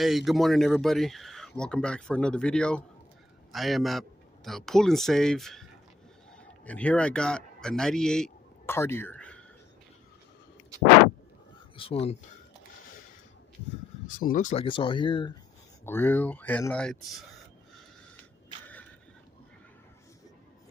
Hey, good morning everybody. Welcome back for another video. I am at the Pull and Save and here I got a 98 Cartier. This one this one looks like it's all here. Grill, headlights.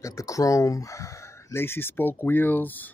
Got the chrome lacy spoke wheels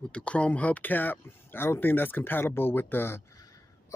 with the chrome hubcap. I don't think that's compatible with the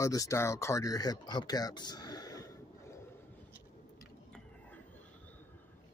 other style Cartier hubcaps.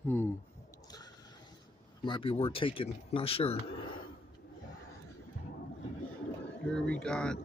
Hmm. Might be worth taking. Not sure. Here we got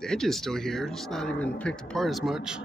the engine's still here. It's not even picked apart as much.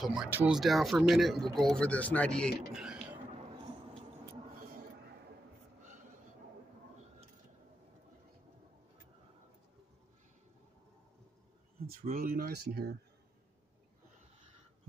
Put my tools down for a minute we'll go over this 98. It's really nice in here.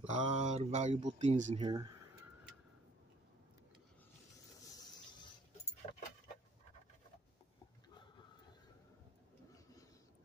A lot of valuable things in here.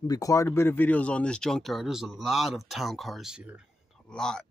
Be quite a bit of videos on this junkyard. There's a lot of town cars here. A lot.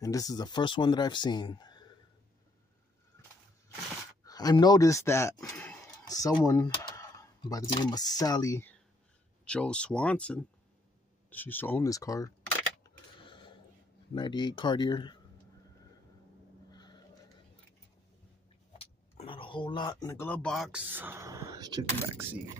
And this is the first one that I've seen. I've noticed that someone by the name of Sally Joe Swanson, she used to own this car, 98 Cartier. Not a whole lot in the glove box. Let's check the back seat.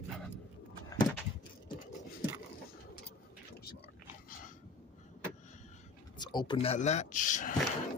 Open that latch,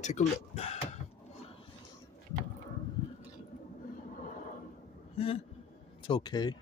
take a look. Yeah, it's okay.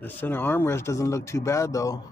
The center armrest doesn't look too bad though.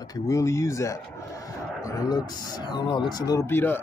I could really use that. But it looks, I don't know, it looks a little beat up.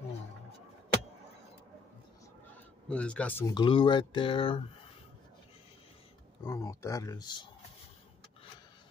Hmm. Well, it's got some glue right there. I don't know what that is.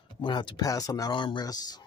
I'm gonna have to pass on that armrest.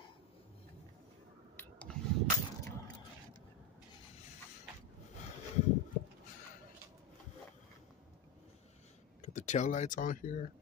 Got the tail lights on here,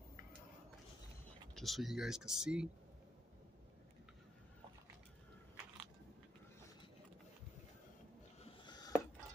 just so you guys can see.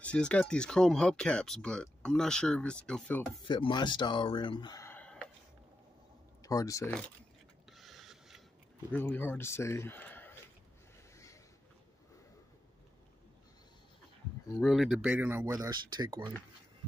See, it's got these chrome hubcaps, but I'm not sure if it'll fit my style rim. Hard to say. Really hard to say. I'm really debating on whether I should take one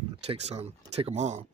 or take some, take them all.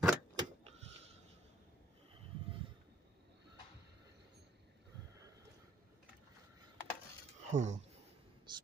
Huh. This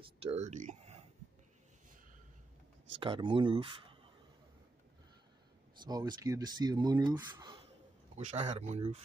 is dirty. It's got a moonroof. It's always good to see a moonroof. Wish I had a moonroof.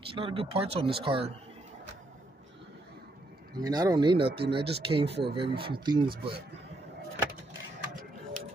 There's a lot of good parts on this car. I mean, I don't need nothing. I just came for a very few things, but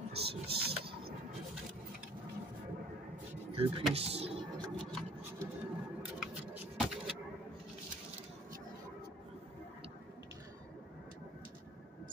this is earpiece.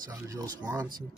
Sally Joe Swanson.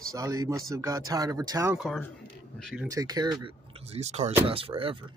Sally must have got tired of her town car, or she didn't take care of it, because these cars last forever.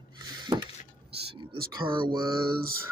Let's see, this car was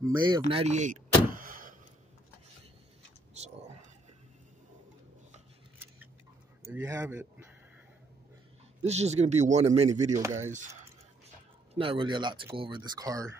May of 98. So, there you have it. This is just going to be one of many video, guys. Not really a lot to go over this car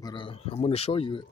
but uh, I'm gonna show you it.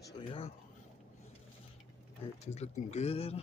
So yeah, everything's looking good.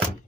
Come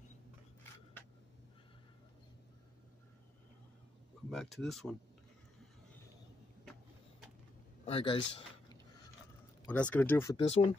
back to this one. All right, guys. Well, that's gonna do it for this one.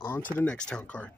On to the next town car.